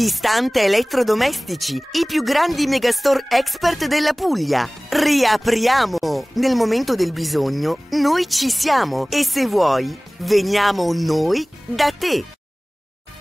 Distante Elettrodomestici, i più grandi megastore expert della Puglia. Riapriamo! Nel momento del bisogno, noi ci siamo e se vuoi, veniamo noi da te.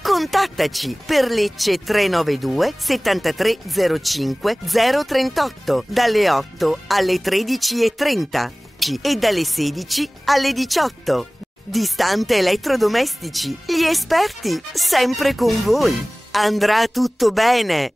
Contattaci per Lecce 392 7305 038 dalle 8 alle 13.30 e dalle 16 alle 18. Distante Elettrodomestici, gli esperti sempre con voi. Andrà tutto bene.